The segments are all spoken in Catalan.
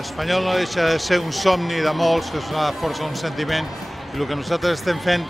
espanyol no deixa de ser un somni de molts, que és una força, un sentiment, i el que nosaltres estem fent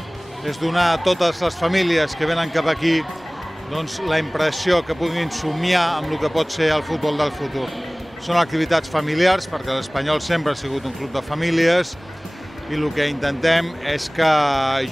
és donar a totes les famílies que venen cap aquí doncs, la impressió que puguin somiar amb el que pot ser el futbol del futur. Són activitats familiars, perquè l'Espanyol sempre ha sigut un club de famílies, i el que intentem és que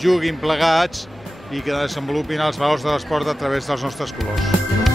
juguin plegats i que desenvolupin els valors de l'esport a través dels nostres colors.